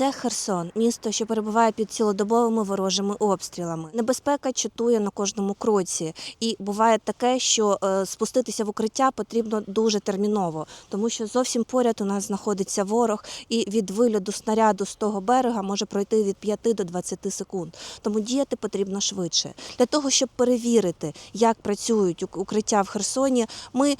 Це Херсон, місто, що перебуває під цілодобовими ворожими обстрілами. Небезпека чатує на кожному кроці, і буває таке, що е, спуститися в укриття потрібно дуже терміново, тому що зовсім поряд у нас знаходиться ворог, і від вильоту снаряду з того берега може пройти від 5 до 20 секунд. Тому діяти потрібно швидше. Для того, щоб перевірити, як працюють укриття в Херсоні, ми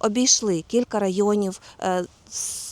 обійшли кілька районів.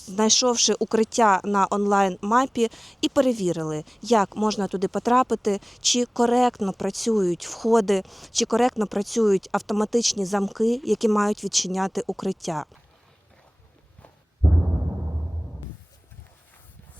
Знайшовши укриття на онлайн-мапі і перевірили, як можна туди потрапити, чи коректно працюють входи, чи коректно працюють автоматичні замки, які мають відчиняти укриття.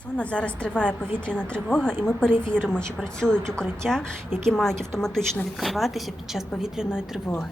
Сона зараз триває повітряна тривога, і ми перевіримо, чи працюють укриття, які мають автоматично відкриватися під час повітряної тривоги.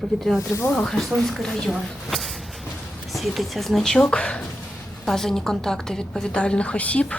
Повітряна тривога, Херсонський район. Світиться значок, вказані контакти відповідальних осіб,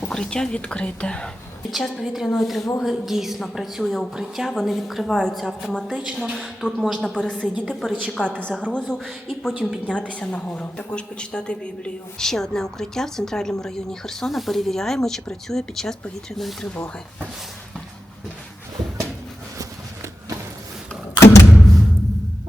укриття відкрите. Під час повітряної тривоги дійсно працює укриття, вони відкриваються автоматично. Тут можна пересидіти, перечекати загрозу і потім піднятися нагору. Також почитати Біблію. Ще одне укриття в центральному районі Херсона. Перевіряємо, чи працює під час повітряної тривоги.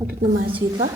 А тут немає світла.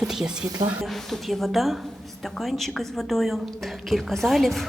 Тут є світло. Тут є вода, стаканчики з водою, кілька залів.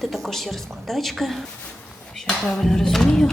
Тут також є розкладачки. Якщо я правильно розумію.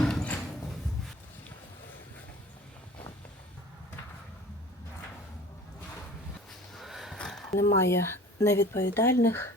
Немає невідповідальних,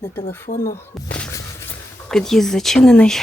не телефону. Під'їзд зачинений.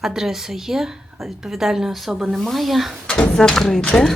Адреса є, відповідальної особи немає. Закрите.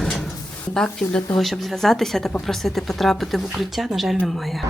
Контактів для того, щоб зв'язатися та попросити потрапити в укриття, на жаль, немає.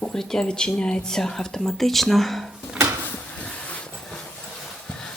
Укриття відчиняється автоматично.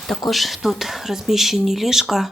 Також тут розміщені ліжка,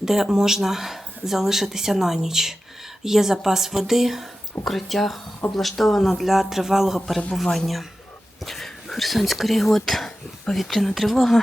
де можна залишитися на ніч. Є запас води, укриття облаштовано для тривалого перебування. Херсонський регіот, повітряна тривога.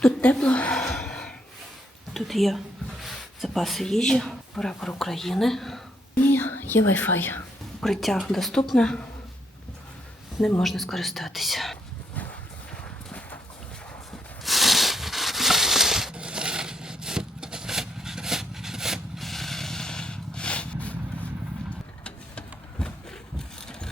Тут тепло. Тут є запаси їжі, прапор України і є Wi-Fi. Укриття доступне, ним можна скористатися.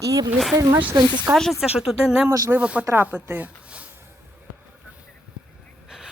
І місцеві мешканці скаржаться, що туди неможливо потрапити.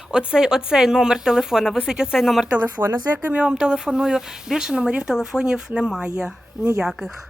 Оцей, оцей номер телефона, висить оцей номер телефона, за яким я вам телефоную. Більше номерів телефонів немає. Ніяких.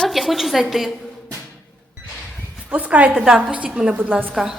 Так, я хочу зайти. Пускайте, да, пустіть мене, будь ласка.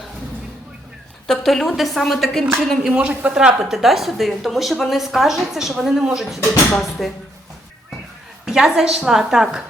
Тобто люди саме таким чином і можуть потрапити да, сюди, тому що вони скаржаться, що вони не можуть сюди попасти. Я зайшла, так.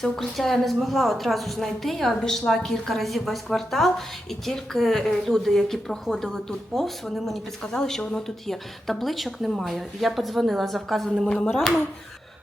Це укриття я не змогла одразу знайти. Я обійшла кілька разів весь квартал, і тільки е, люди, які проходили тут повз, вони мені підказали, що воно тут є. Табличок немає. Я подзвонила за вказаними номерами.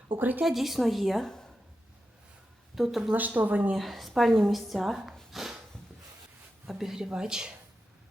Укриття дійсно є. Тут облаштовані спальні місця, обігрівач.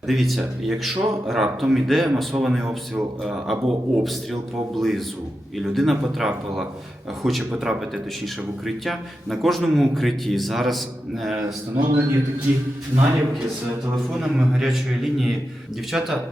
Дивіться, якщо раптом іде масований обстріл е, або обстріл поблизу, і людина потрапила, е, хоче потрапити точніше в укриття, на кожному укритті зараз е, встановлені такі наліпки з телефонами гарячої лінії. Дівчата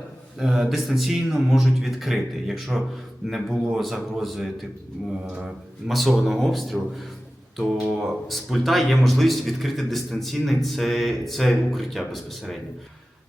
дистанційно можуть відкрити, якщо не було загрози тип, масованого обстрілу. То з пульта є можливість відкрити дистанційне це, це укриття безпосередньо.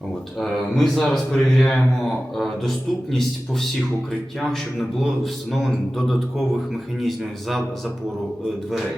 От. е, Ми зараз перевіряємо е, доступність по всіх укриттях, щоб не було встановлено додаткових механізмів за- запору е, дверей.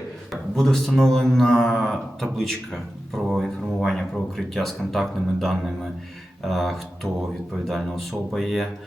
Буде встановлена табличка про інформування про укриття з контактними даними, хто відповідальна особа є.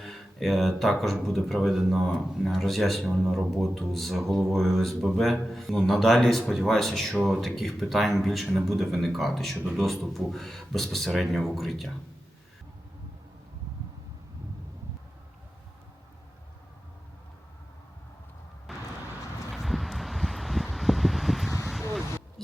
Також буде проведено роз'яснювальну роботу з головою СББ. Ну надалі сподіваюся, що таких питань більше не буде виникати щодо доступу безпосередньо в укриття.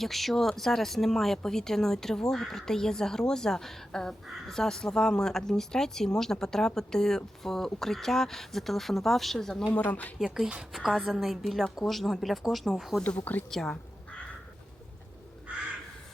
Якщо зараз немає повітряної тривоги, проте є загроза, е, за словами адміністрації, можна потрапити в укриття, зателефонувавши за номером, який вказаний біля кожного, біля кожного входу в укриття.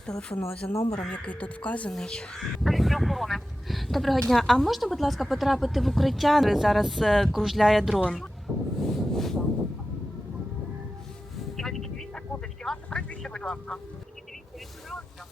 Телефоную за номером, який тут вказаний. Доброго дня. А можна, будь ласка, потрапити в укриття? Зараз е, кружляє дрон. Секундочки. Ваше прізвище, будь ласка. Відкрилося.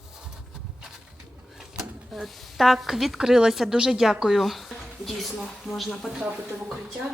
Так, відкрилося. Дуже дякую. Дійсно, можна потрапити в укриття.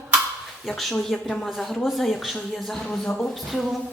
Якщо є пряма загроза, якщо є загроза обстрілу,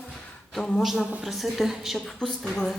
то можна попросити, щоб впустили.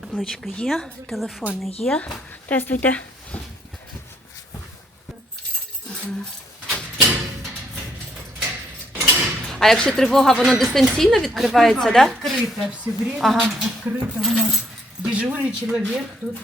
Таблички є, телефони є. Здравствуйте. Ага. А якщо тривога, воно дистанційно відкривається, так? Да? Открыто все время, Ага. открыто у нас. Дежурный человек тут,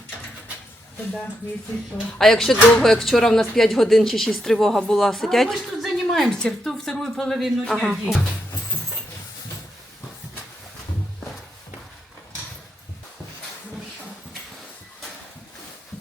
тогда, если что. А якщо довго, як вчора в нас 5 годин чи 6 тривога була, А сидять? мы ж тут занимаемся в ту вторую половину дня. Ага. здесь.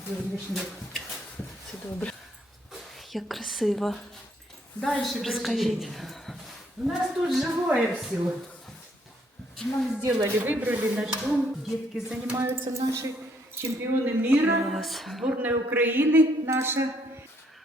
Це добре. Як красиво. Дальше Розкажіть. У нас тут живое все. Нам сделали, выбрали наш дом. Детки занимаются наши чемпионы мира, Клас. сборная Украины наша.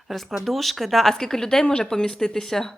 Розкладушки, да. А скільки людей може поміститися?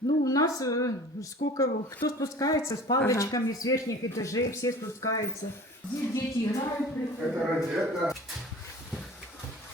Ну, у нас э, сколько, кто спускается с палочками с верхних этажей, все спускаются. Здесь дети играют. Это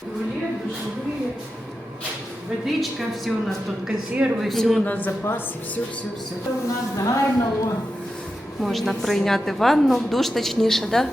Туалет, душевые, водичка, все у нас тут консервы, все у нас запасы, все, все, все. Это у нас гарно, о. Можна прийняти ванну, душ точніше, да?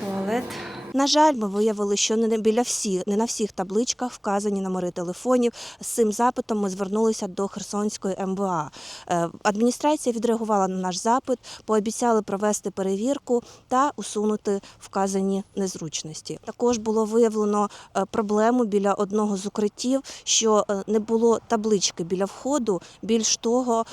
Туалет. На жаль, ми виявили, що не біля всіх, не на всіх табличках вказані номери телефонів. З цим запитом ми звернулися до Херсонської МВА. Е, Адміністрація відреагувала на наш запит, пообіцяли провести перевірку та усунути вказані незручності. Також було виявлено е, проблему біля одного з укриттів, що е, не було таблички біля входу. Більш того,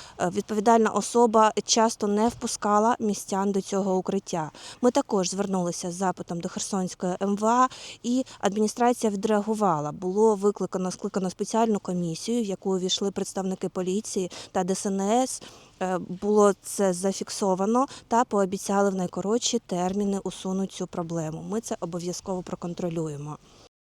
відповідальна особа часто не впускала містян до цього укриття. Ми також звернулися з запитом до Херсонської МВА, і адміністрація відреагувала. Було викликано скликано спеціальну комісію, в яку увійшли представники поліції та ДСНС. Е, Було це зафіксовано та пообіцяли в найкоротші терміни усунути цю проблему. Ми це обов'язково проконтролюємо.